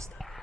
stuff.